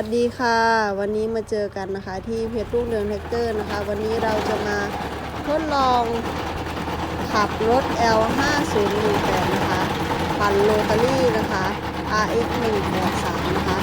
วัสดีค่ะ วันนี้มาเจอกันนะคะที่เพจรุ่งเรืองแท็กเตอร์นะคะ วันนี้เราจะมาทดลองขับรถ L 5 0 1 8 นะคะปั่นโรตารี่นะคะ RX 1 8 3 นะคะ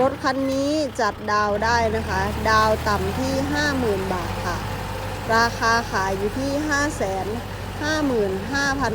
รถคันนี้จัดดาวได้นะคะ ดาวต่ำที่ 50,000 บาทค่ะ ราคาขายอยู่ที่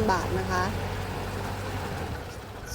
555,000 บาทนะคะ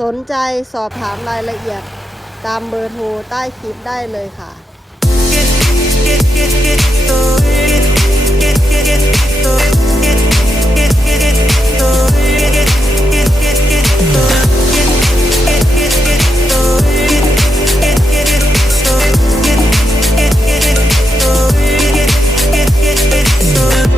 สนใจสอบถามรายละเอียด ตามเบอร์โทรใต้คลิปได้เลยค่ะ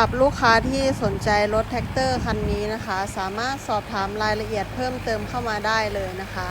หรับลูกค้าที่สนใจรถแท็กเตอร์คันนี้นะคะ สามารถสอบถามรายละเอียดเพิ่มเติมเข้ามาได้เลยนะคะ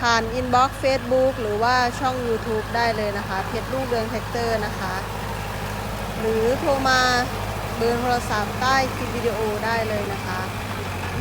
ผ่านอินบ็อกซ์เฟซบุ๊กหรือว่าช่อง YouTube ได้เลยนะคะเพจลูกเรืองแท็กเตอร์นะคะ หรือโทรมาเบอร์โทรศัพท์ใต้คลิปวิดีโอได้เลยนะคะ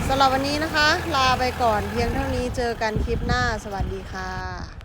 สำหรับวันนี้นะคะ ลาไปก่อนเพียงเท่านี้เจอกันคลิปหน้าสวัสดีค่ะ